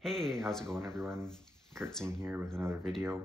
Hey, how's it going everyone? Kurt Singh here with another video.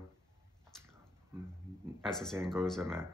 As the saying goes, I'm a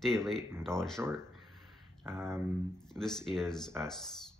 day late and a dollar short. Um, this is us,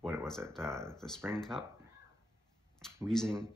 what it was it, uh, the Spring Cup, Weezing,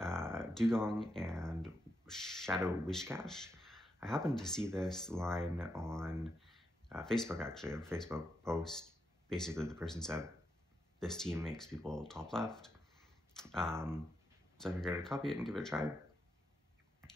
uh, Dewgong, and Shadow Whiscash. I happened to see this line on uh, Facebook actually, a Facebook post. Basically the person said, this team makes people top left um, so I figured I'd copy it and give it a try.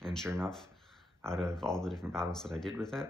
And sure enough, out of all the different battles that I did with it,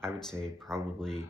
I would say probably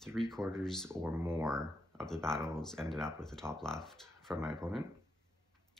three quarters or more of the battles ended up with the top left from my opponent.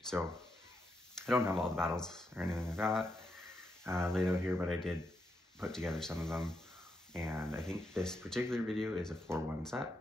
So I don't have all the battles or anything like that uh, laid out here, but I did put together some of them. And I think this particular video is a 4-1 set.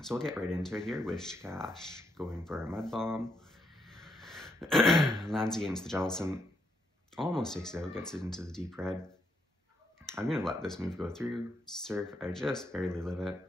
So we'll get right into it here. Whiscash going for a Mud Bomb. lands against the Jellicent, almost takes it out, gets it into the deep red. I'm going to let this move go through. Surf, I just barely live it.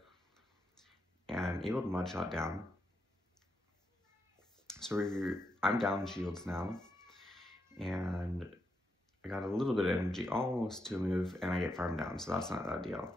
And I'm able to mud shot down. So we're, I'm down shields now. And I got a little bit of energy almost to move and I get farmed down. So that's not a deal.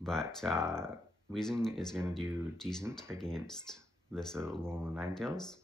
But uh, Weezing is going to do decent against this little Ninetales.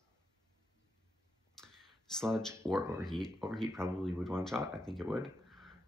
Sludge or Overheat. Overheat probably would one-shot, I think it would.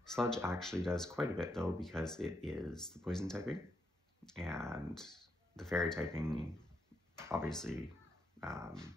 Sludge actually does quite a bit though because it is the poison typing and the fairy typing obviously um,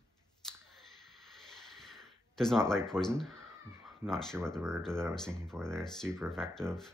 does not like poison. I'm not sure what the word that I was thinking for there. Super effective.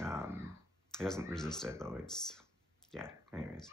Um, it doesn't resist it though. It's, yeah, anyways.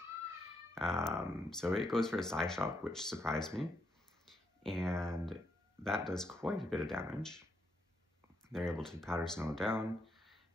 Um, so it goes for a Psyshock, which surprised me. And that does quite a bit of damage. They're able to powder snow down.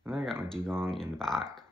And then I got my Dewgong in the back.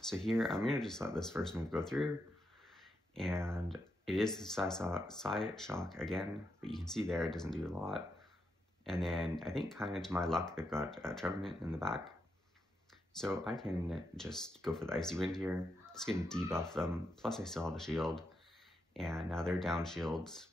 So here, I'm gonna just let this first move go through. And it is the Psy Shock again, but you can see there it doesn't do a lot. And then I think kind of to my luck, they've got a Trevenant in the back. So I can just go for the Icy Wind here. It's gonna debuff them, plus I still have a shield. And now they're down shields.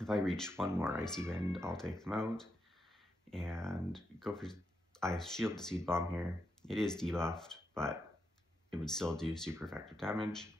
If I reach one more Icy Wind, I'll take them out and go for, I shield the Seed Bomb here. It is debuffed, but it would still do super effective damage.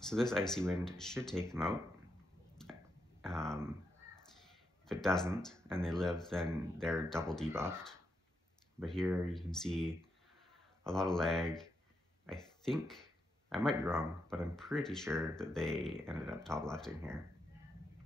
So this Icy Wind should take them out. Um, if it doesn't and they live, then they're double debuffed. But here you can see a lot of lag. I think, I might be wrong, but I'm pretty sure that they ended up top lefting here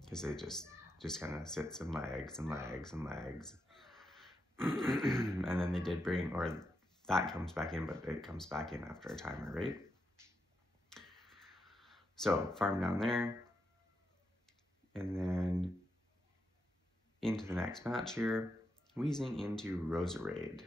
because they just just kind of sits and lags and lags and lags. and then they did bring, or that comes back in, but it comes back in after a timer, right? So farm down there. And then into the next match here, Weezing into Roserade.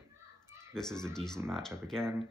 This is a decent matchup again,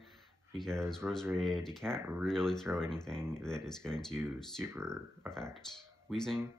because Roserade, you can't really throw anything that is going to super affect Weezing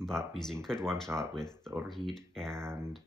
but Weezing could one-shot with the Overheat, and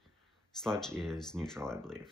Sludge is neutral, I believe,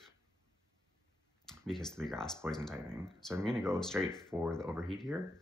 because of the grass poison typing. So I'm going to go straight for the Overheat here,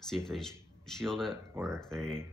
see if they sh shield it, or if they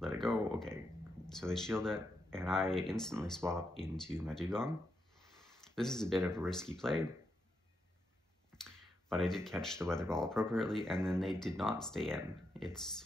let it go. Okay, so they shield it, and I instantly swap into my Dewgong. This is a bit of a risky play, but I did catch the Weather Ball appropriately, and then they did not stay in. It's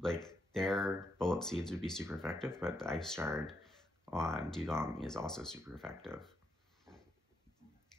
like their bullet seeds would be super effective, but the ice shard on Dugong is also super effective.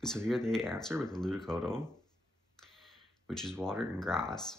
So here they answer with a Ludicolo, which is water and grass.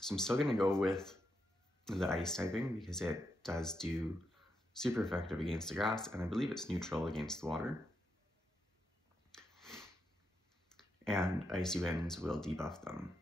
So I'm still gonna go with the ice typing because it does do super effective against the grass, and I believe it's neutral against the water. And icy winds will debuff them.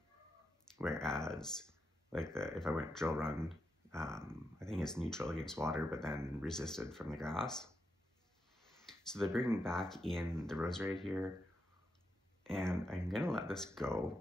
Whereas like the if I went drill run, um, I think it's neutral against water, but then resisted from the grass. So they're bringing back in the Roserade here, and I'm gonna let this go.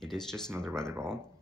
It is just another weather ball.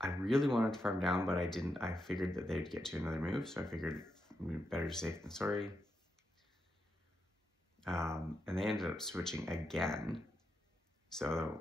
I really wanted to farm down, but I didn't. I figured that they'd get to another move, so I figured better safe than sorry. Um, and they ended up switching again. So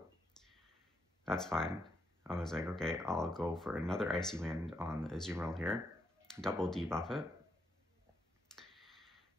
that's fine. I was like, okay, I'll go for another Icy Wind on the Azumarill here, double debuff it.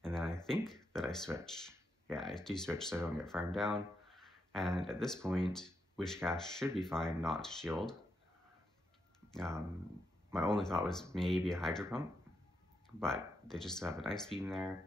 And then I think that I switch. Yeah, I do switch so I don't get farmed down. And at this point, Whiscash should be fine not to shield. Um, my only thought was maybe a Hydro Pump, but they just have an Ice Beam there.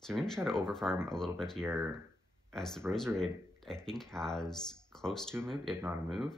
So I'm to try to overfarm a little bit here as the Roserade, I think, has close to a move, if not a move.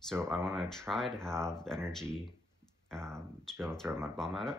So I want to try to have the energy um, to be able to throw a Mud Bomb at it.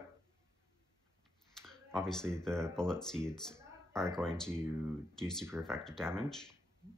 Obviously, the Bullet Seeds are going to do super effective damage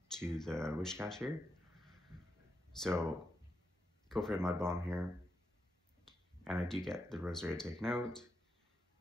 to the Whiscash here. So go for a Mud Bomb here. And I do get the Roserade taken out.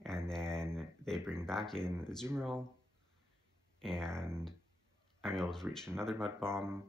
And then they bring back in the Azumarill. And I'm able to reach another Mud Bomb.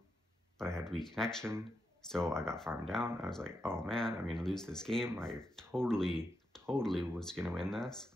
But I had weak connection. So I got farmed down. I was like, oh man, I'm gonna lose this game. I totally, totally was gonna win this.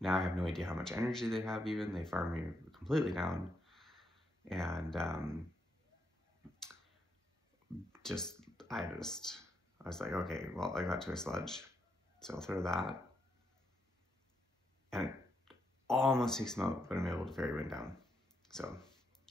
Now I have no idea how much energy they have even. They farm me completely down. And um, just, I just, I was like, okay, well, I got to a sludge. So I'll throw that. And it almost takes him out, but I'm able to fairy wind down. So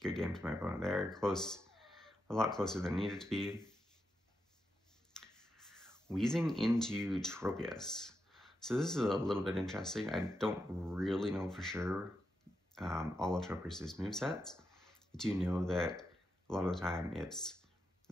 good game to my opponent there. Close, a lot closer than needed to be. Weezing into Tropius. So this is a little bit interesting. I don't really know for sure um, all of Tropius's movesets. I do know that a lot of the time it's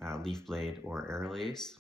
uh, Leaf Blade or Aerial Ace.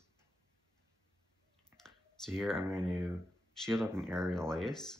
So here I'm going to shield up an Aerial Ace.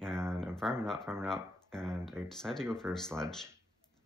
And I'm farming up, farming up, and I decide to go for a Sludge.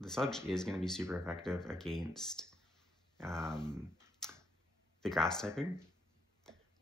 The Sludge is going to be super effective against um, the grass typing,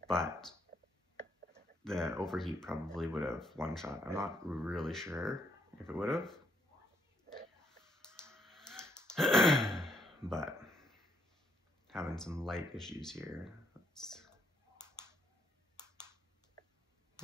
but the overheat probably would have one shot. I'm not really sure if it would have. but having some light issues here. Let's,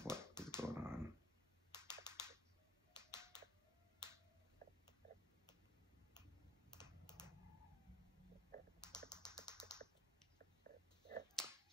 what is going on?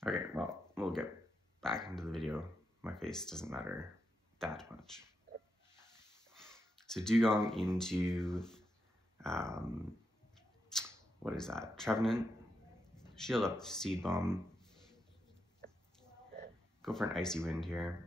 Okay, well, we'll get back into the video my face doesn't matter that much. So Dewgong into, um, what is that? Trevenant, shield up Seed Bomb, go for an Icy Wind here.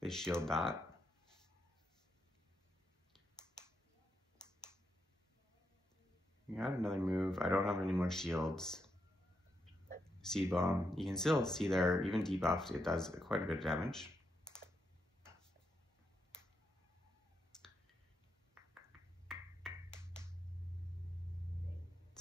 They shield that. You got another move. I don't have any more shields. Seed Bomb. You can still see there, even debuffed, it does quite a bit of damage.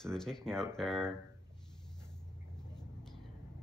So they take me out there.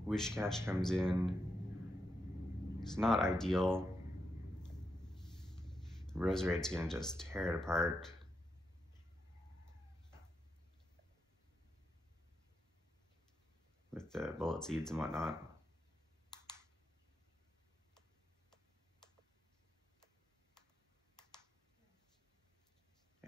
Whiscash comes in. It's not ideal. Roserade's gonna just tear it apart. with the bullet seeds and whatnot.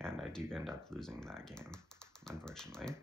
And I do end up losing that game, unfortunately.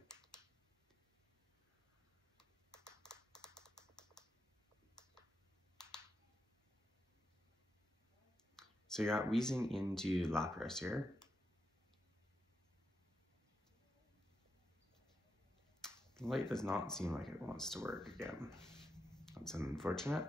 So you got Weezing into Lapras here. The light does not seem like it wants to work again. That's unfortunate.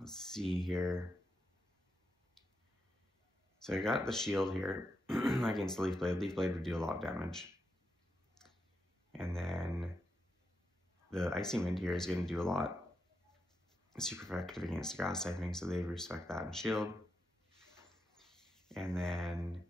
Let's see here. So I got the shield here against the Leaf Blade. Leaf Blade would do a lot of damage. And then the Icy Wind here is going to do a lot. Super effective against the grass typing, so they respect that and shield. And then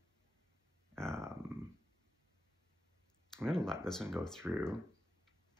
um, I'm gonna let this one go through.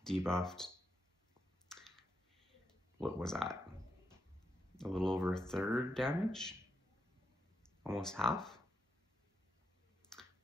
Debuffed, what was that? A little over a third damage? Almost half?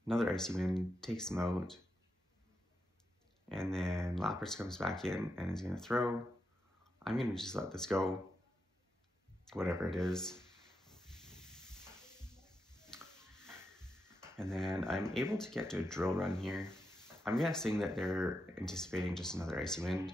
Another Icy Wind takes them out. And then Lapras comes back in and is gonna throw. I'm gonna just let this go, whatever it is. And then I'm able to get to a drill run here. I'm guessing that they're anticipating just another icy wind.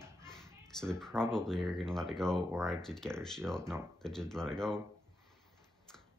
So they probably are gonna let it go, or I did get their shield. No, they did let it go.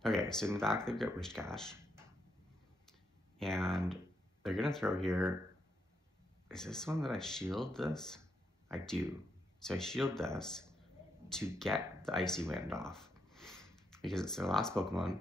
Okay, so in the back they've got Whiscash. And they're gonna throw here. Is this one that I shield this? I do. So I shield this to get the Icy Wind off. Because it's their last Pokemon.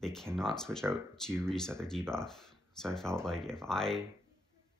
They cannot switch out to reset their debuff. So I felt like if I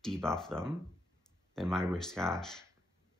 debuff them, then my Whiscash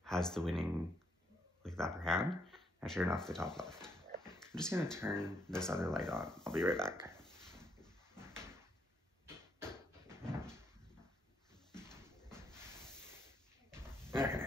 has the winning like the upper hand. And sure enough, the top left. I'm just gonna turn this other light on. I'll be right back. Okay,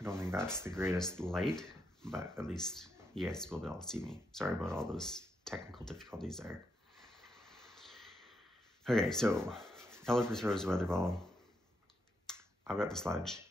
I don't think that's the greatest light, but at least you guys will be able to see me. Sorry about all those technical difficulties there. Okay, so Pelipper throws Weather Ball. I've got the Sludge.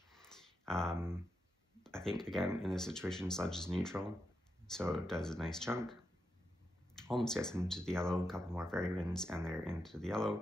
Um, I think, again, in this situation, Sludge is neutral, so it does a nice chunk. Almost gets into the yellow, a couple more Fairy Winds, and they're into the yellow.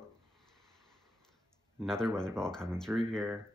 Another Weather Ball coming through here.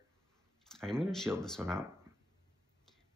I'm gonna shield this one up.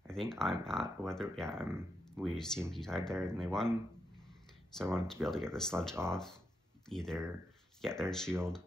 I think I'm at weather, yeah, I'm, we CMP tied there and they won. So I wanted to be able to get the sludge off, either get their shield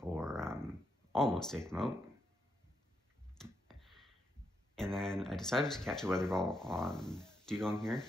or um, almost take them out. And then I decided to catch a weather ball on Dewgong here.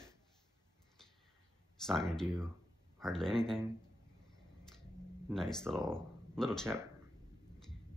It's not gonna do hardly anything. Nice little, little chip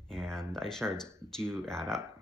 and the ice shards do add up.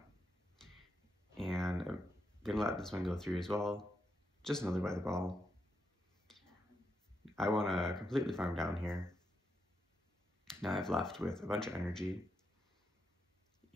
And I'm gonna let this one go through as well. Just another weather ball. I wanna completely farm down here. Now I've left with a bunch of energy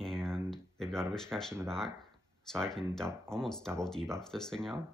and they've got a Whiscash in the back so I can almost double debuff this thing now.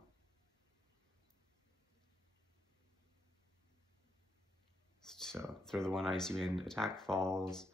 So throw the one icy wind, attack falls,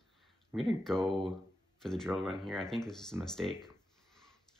I'm gonna go for the drill run here. I think this is a mistake.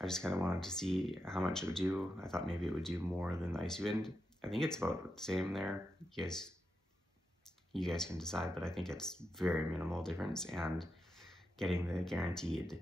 I just kind of wanted to see how much it would do. I thought maybe it would do more than the Icy Wind. I think it's about the same there. You guys, you guys can decide, but I think it's very minimal difference. And getting the guaranteed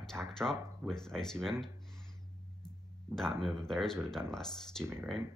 attack drop with Icy Wind, that move of theirs would have done less to me, right?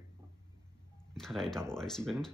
Had I double Icy Wind.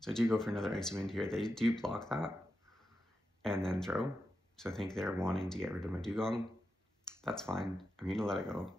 So I do go for another Icy Wind here. They do block that and then throw. So I think they're wanting to get rid of my Dewgong. That's fine. I'm gonna let it go.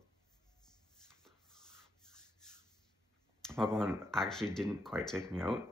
Pokemon actually didn't quite take me out.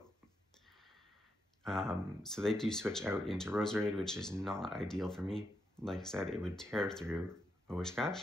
Um, so they do switch out into Roserade, which is not ideal for me. Like I said, it would tear through a Whiscash.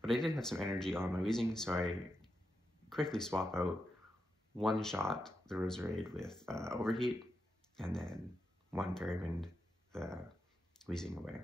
But I did have some energy on my Weezing, so I quickly swap out one shot the Roserade with uh, Overheat, and then one Fairy Wind the Weezing away.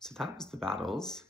So that was the battles.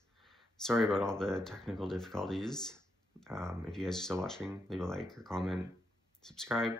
Sorry about all the technical difficulties. Um, if you guys are still watching, leave a like or comment, subscribe.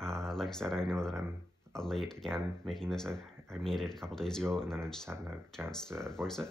Uh, like I said, I know that I'm late again making this. I, I made it a couple days ago and then I just hadn't had a chance to voice it.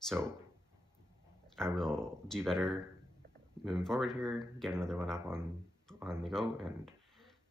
So I will do better moving forward here, get another one up on, on the go, and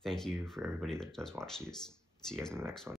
Thank you for everybody that does watch these. See you guys in the next one.